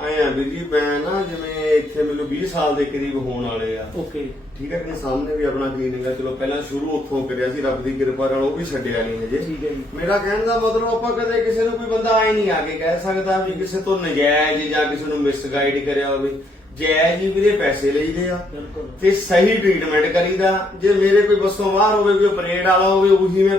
ਆਇਆ ਵੀਰ ਜੀ ਮੈਂ ਨਾ ਜਿਵੇਂ ਇੱਥੇ ਮੈਨੂੰ 20 ਸਾਲ ਦੇ ਕਰੀਬ ਹੋਣ ਵਾਲੇ ਆ। ਓਕੇ। ਠੀਕ ਹੈ ਕਿ ਸਾਹਮਣੇ ਵੀ ਆਪਣਾ ਕਲੀਨਿਕ ਆ। ਚਲੋ ਪਹਿਲਾਂ ਸ਼ੁਰੂ ਉੱਥੋਂ ਕਰਿਆ ਸੀ ਰੱਬ ਦੀ ਕਿਰਪਾ ਨਾਲ ਉਹ ਵੀ ਛੱਡਿਆ ਨਹੀਂ ਹਜੇ। ਠੀਕ ਹੈ ਜੀ। ਮੇਰਾ ਕਹਿਣ ਦਾ ਮਤਲਬ ਆਪਾਂ ਕਦੇ ਕਿਸੇ ਨੂੰ ਕੋਈ ਬੰਦਾ ਆਏ ਨਹੀਂ ਆ ਕੇ ਕਹਿ ਸਕਦਾ ਵੀ ਕਿਸੇ ਤੋਂ ਨਜਾਇਜ਼ ਜਾਂ ਕਿਸੇ ਨੂੰ ਮਿਸਗਾਈਡ ਕਰਿਆ ਹੋਵੇ। ਜਾਇਜ਼ ਹੀ ਵੀਰੇ ਪੈਸੇ ਲਈਦੇ ਆ। ਬਿਲਕੁਲ। ਤੇ ਸਹੀ ਟ੍ਰੀਟਮੈਂਟ ਕਰੀਦਾ। ਜੇ ਮੇਰੇ ਕੋਈ ਬੱਸੋਂ ਬਾਹਰ ਹੋਵੇ ਕੋਈ ਆਪਰੇਟ ਵਾਲਾ ਹੋਵੇ ਉਹੀ ਮੈਂ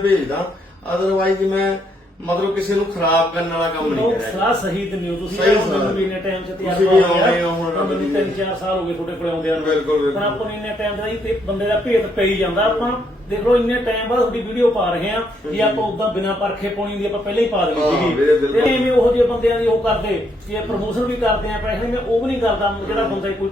ਭੇਜਦਾ। ਅਦਰਵਾਈਜ਼ ਮੈਂ ਮਤਲਬ ਕਿਸੇ ਨੂੰ ਖਰਾਬ ਕਰਨ ਵਾਲਾ ਕੰਮ ਨਹੀਂ ਲੋਕ ਕਰਿਆ ਸਲਾਹ ਸਹੀ ਦਿੰਦੇ ਹੋ ਤੁਸੀਂ ਸਹੀ ਸਲਾਹ। ਮੈਨੂੰ ਵੀ ਇੰਨੇ ਟਾਈਮ ਚ ਤਿਆਰ ਤੁਸੀਂ ਵੀ ਆਉਂਦੇ ਹੋ ਹੁਣ ਹੁਣ ਮੈਨੂੰ ਤਿੰਨ ਚਾਰ ਸਾਲ ਹੋ ਗਏ ਤੁਹਾਡੇ ਕੋਲੇ ਆਉਂਦੇ ਆ। ਬਿਲਕੁਲ, ਬਿਲਕੁਲ। ਆਪਾਂ ਨੂੰ ਇੰਨੇ ਟਾਈਮ ਦਾ ਹੀ ਤੇ ਬੰਦੇ ਦਾ ਭੇਤ ਪਈ ਜਾਂਦਾ। ਆਪਾਂ ਦੇਖ ਲਓ ਇੰਨੇ ਟਾਈਮ ਬਾਅਦ ਤੁਹਾਡੀ ਵੀਡੀਓ ਪਾ ਰਹੇ ਆ ਜੇ ਆਪਾਂ ਉਦਾਂ ਬਿਨਾਂ ਪਰਖੇ ਪਾਉਣੀ ਦੀ ਆਪਾਂ ਪਹਿਲਾਂ ਹੀ ਪਾ ਹਾਂ, ਦੇਣੀ ਵੀਰੇ, ਸੀਗੀ। ਬਿਲਕੁਲ। ਤੇ ਐਵੇਂ ਉਹੋ ਜਿਹੇ ਬੰਦਿਆਂ ਦੀ ਉਹ ਕਰਦੇ ਜੇ ਪ੍ਰਮੋਸ਼ਨ ਵੀ ਕਰਦੇ ਆ ਪੈਸੇ ਮੈਂ ਉਹ ਵੀ ਨਹੀਂ ਕਰਦਾ ਜਿਹੜਾ ਬੰਦਾ ਕੋਈ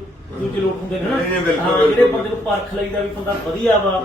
ਦੂਜੇ ਲੋਕ ਹੁੰਦੇ ਨੇ ਨਾ। ਨਹੀਂ, ਨਹੀਂ, ਬਿਲਕੁਲ, ਹਾਂ, ਜਿਹੜੇ ਬਿਲਕੁਲ। ਬੰਦੇ ਨੂੰ ਪਰਖ ਲਈਦਾ ਵੀ ਬੰਦਾ ਵਧੀਆ ਵਾ।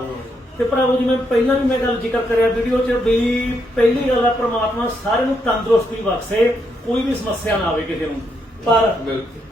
ਤੇ ਭਰਾਵੋ ਜਿਵੇਂ ਪਹਿਲਾਂ ਵੀ ਮੈਂ ਗੱਲ ਜ਼ਿਕਰ ਕਰਿਆ ਵੀਡੀਓ 'ਚ ਵੀ ਪਹਿਲੀ ਗੱਲ ਆ ਪ੍ਰਮਾਤਮਾ ਸਾਰਿਆਂ ਨੂੰ ਤੰਦਰੁਸਤੀ ਬਖਸ਼ੇ ਕੋਈ ਵੀ ਸਮੱਸਿਆ ਨਾ ਆਵੇ ਕਿਸੇ ਨੂੰ। ਪਰ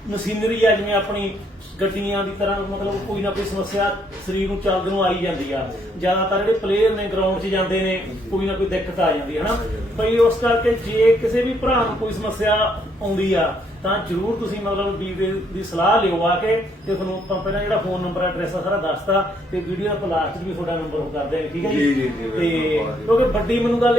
ਮਸ਼ੀਨਰੀ ਆ ਜਿਵੇਂ ਆਪਣੀ ਗੱਡੀਆਂ ਦੀ ਤਰ੍ਹਾਂ ਮਤਲਬ ਕੋਈ ਨਾ ਕੋਈ ਸਮੱਸਿਆ ਸਰੀਰ ਨੂੰ ਚੱਲਦੇ ਨੂੰ ਆਈ ਜਾਂਦੀ ਆ। ਜ਼ਿਆਦਾਤਰ ਜਿਹੜੇ ਪਲੇਅਰ ਨੇ ਗਰਾਊਂਡ 'ਚ ਜਾਂਦੇ ਨੇ ਕੋਈ ਨਾ ਕੋਈ ਦਿੱਕਤ ਆ ਜਾਂਦੀ ਹੈ ਹਨਾ? ਭਈ ਉਸ ਕਰਕੇ ਜੇ ਕਿਸੇ ਵੀ ਭਰਾ ਨੂੰ ਕੋਈ ਸਮੱਸਿਆ ਆਉਂਦੀ ਆ ਤਾਂ ਜਰੂਰ ਤੁਸੀਂ ਮਤਲਬ ਵੀਰ ਦੇ- ਦੀ ਸਲਾਹ ਲਿਓ ਆ ਕੇ ਤੇ ਤੁਹਾਨੂੰ ਆਪਾਂ ਪਹਿਲਾਂ ਜਿਹੜਾ ਫੋਨ ਨੰਬਰ ਐਡਰੈਸ ਆ ਸਾਰਾ ਦੱਸਤਾ ਤੇ ਵੀਡੀਓ ਦਾ ਲਾਸਟ ਵੀ ਤੁਹਾਡਾ ਨੰਬਰ ਉਹ ਕਰਦੇ ਆ ਠੀਕ ਹੈ ਜੀ, ਜੀ, ਜੀ, ਤੇ। ਕਿਉਂਕਿ ਵੱਡੀ ਮੈਨੂੰ ਗੱਲ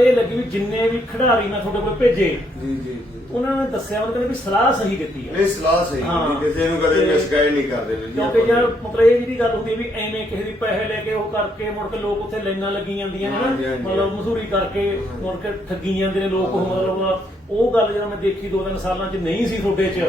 ਇਹ ਲੱਗੀ ਵੀ ਜਿੰਨੇ ਵੀ ਖਿਡਾਰੀ ਮੈਂ ਤੁਹਾਡੇ ਕੋਲ ਭੇਜੇ ਜੀ ਜੀ ਜੀ ਉਹਨਾਂ ਨੇ ਦੱਸਿਆ ਉਹਨਾਂ ਕਹਿੰਦੇ ਵੀ ਸਲਾਹ ਸਹੀ ਦਿੱਤੀ ਆ ਨਹੀਂ ਸਲਾਹ ਸਹੀ ਹਾਂ। ਨਹੀਂ ਕਿਸੇ ਨੂੰ ਕਦੇ ਮਿਸਗਾਈਡ ਨਹੀਂ ਕਰਦੇ ਜੀ ਕਿਉਂਕਿ। ਯਾਰ ਮਤਲਬ ਇਹ ਜਿਹੜੀ ਗੱਲ ਹੁੰਦੀ ਹੈ ਵੀ ਐਵੇਂ ਕਿਸੇ ਦੀ ਪੈਸੇ ਲੈ ਕੇ ਉਹ ਕਰਕੇ ਮੁੜ ਕੇ ਲੋਕ ਉੱਥੇ ਲਾਈਨਾਂ ਲੱਗੀ ਜਾਂਦੀਆਂ ਨੇ। ਮਤਲਬ ਮਸੂਰੀ ਕਰਕੇ ਮੁੜ ਕੇ ਠੱਗੀ ਜਾਂਦੇ ਨੇ ਲੋਕ ਉਹ ਮਤਲਬ ਉਹ ਗੱਲ ਜਦੋਂ ਮੈਂ ਦੇਖੀ ਦੋ ਤਿੰਨ ਸਾਲਾਂ 'ਚ ਨਹੀਂ ਸੀ ਤੁਹਾਡੇ 'ਚ।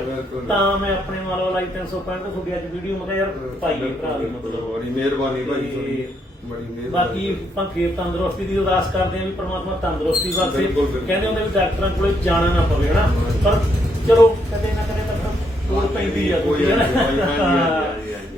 ਤਾਂ ਮੈਂ ਆਪਣੇ ਮਤਲਬ ਲਾਈ 365 ਤੇ ਤੁਹਾਡੀ ਅੱਜ ਵੀਡੀਓ ਮੈਂ ਕਿਹਾ ਯਾਰ ਪਾਈਏ ਭਰਾ ਦੀ ਮਤਲਬ ਬੜੀ ਮਿਹਰਬਾਨੀ ਭਾਈ ਤੁਹਾਡੀ ਬਾਕੀ ਫੇਰ ਤੰਦਰੁਸਤੀ ਦੀ ਅਰਦਾਸ ਕਰਦੇ ਆਂ ਵੀ ਪ੍ਰਮਾਤਮਾ ਤੰਦਰੁਸਤੀ ਬਿਲਕੁਲ। ਕਹਿੰਦੇ ਹੁੰਦੇ ਵੀ ਡਾਕਟਰਾਂ ਕੋਲੇ ਜਾਣਾ ਨਾ ਪਵੇ ਹਨਾ? ਪਰ ਚਲੋ ਕਦੇ ਨਾ ਕਦੇ ਤਾਂ ਲੋੜ ਪੈਂਦੀ ਆ ਕੋਈ।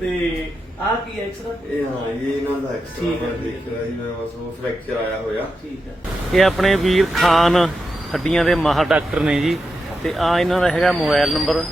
ਤੇ ਆ ਕੀ ਐਕਸਰਾ ਇਹ ਹਾਂ ਇਹ ਇਹਨਾਂ ਦਾ ਐਕਸਟਰਾ ਮੈਂ ਦੇਖ ਰਿਹਾ ਮੈਂ ਬਸ ਉਹ ਫ੍ਰੈਕਚਰ ਆਇਆ ਹੋਇਆ। ਠੀਕ ਹੈ। ਇਹ ਆਪਣੇ ਵੀਰ ਖਾਨ ਹੱਡੀਆਂ ਦੇ ਮਾਹਰ ਡਾਕਟਰ ਨੇ ਜੀ। ਤੇ ਆ ਇਹਨਾਂ ਦਾ ਹੈਗਾ ਮੋਬਾਈਲ ਨੰਬਰ।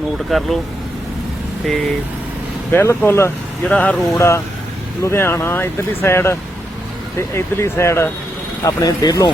ਨੋਟ ਕਰ ਲਓ। ਤੇ ਬਿਲਕੁਲ ਜਿਹੜਾ ਆ ਰੋਡ ਆ, ਲੁਧਿਆਣਾ, ਇਧਰਲੀ ਸਾਈਡ ਤੇ ਇਧਰਲੀ ਸਾਈਡ ਆਪਣੇ ਡੇਲੋਂ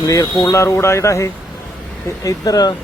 ਮਲੇਰਕੋਟਲਾ ਰੋਡ ਆ ਜਿਹੜਾ ਇਹ। ਤੇ ਇੱਧਰ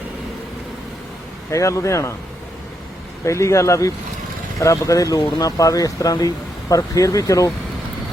ਹੈਗਾ ਲੁਧਿਆਣਾ। ਪਹਿਲੀ ਗੱਲ ਆ ਵੀ ਰੱਬ ਕਦੇ ਲੋੜ ਨਾ ਪਾਵੇ ਇਸ ਤਰ੍ਹਾਂ ਦੀ, ਪਰ ਫਿਰ ਵੀ ਚਲੋ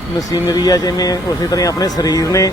ਮਸ਼ੀਨਰੀ ਆ ਜਿਵੇਂ ਉਸੇ ਤਰ੍ਹਾਂ ਆਪਣੇ ਸਰੀਰ ਨੇ।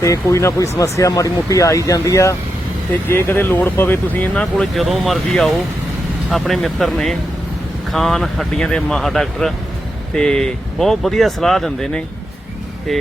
ਤੇ ਕੋਈ ਨਾ ਕੋਈ ਸਮੱਸਿਆ ਮਾੜੀ ਮੋਟੀ ਆ ਹੀ ਜਾਂਦੀ ਆ ਤੇ ਜੇ ਕਦੇ ਲੋੜ ਪਵੇ ਤੁਸੀਂ ਇਹਨਾਂ ਕੋਲ ਜਦੋਂ ਮਰਜ਼ੀ ਆਓ ਆਪਣੇ ਮਿੱਤਰ ਨੇ ਖਾਨ ਹੱਡੀਆਂ ਦੇ ਮਾਹਰ ਡਾਕਟਰ ਤੇ ਬਹੁਤ ਵਧੀਆ ਸਲਾਹ ਦਿੰਦੇ ਨੇ ਤੇ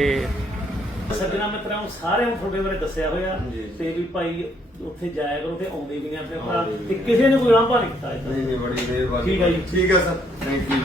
ਸੱਜਣਾ ਮਿੱਤਰਾਂ ਨੂੰ ਸਾਰਿਆਂ ਨੂੰ ਤੁਹਾਡੇ ਬਾਰੇ ਦੱਸਿਆ ਹੋਇਆ। ਤੇ ਵੀ ਭਾਈ ਉੱਥੇ ਜਾਇਆ ਕਰੋ ਤੇ ਆਉਂਦੇ ਵੀ ਨੇ ਆਪਣੇ ਭਰਾ ਤੇ। ਕਿਸੇ ਨੇ ਕੋਈ ਰਾਮਪਾ ਨਹੀਂ ਕੀਤਾ। ਨਹੀਂ ਨਹੀਂ ਬੜੀ ਮਿਹਰਬਾਨੀ ਠੀਕ ਹੈ ਜੀ। ਠੀਕ ਹੈ ਸਰ ਥੈਂਕ ਯੂ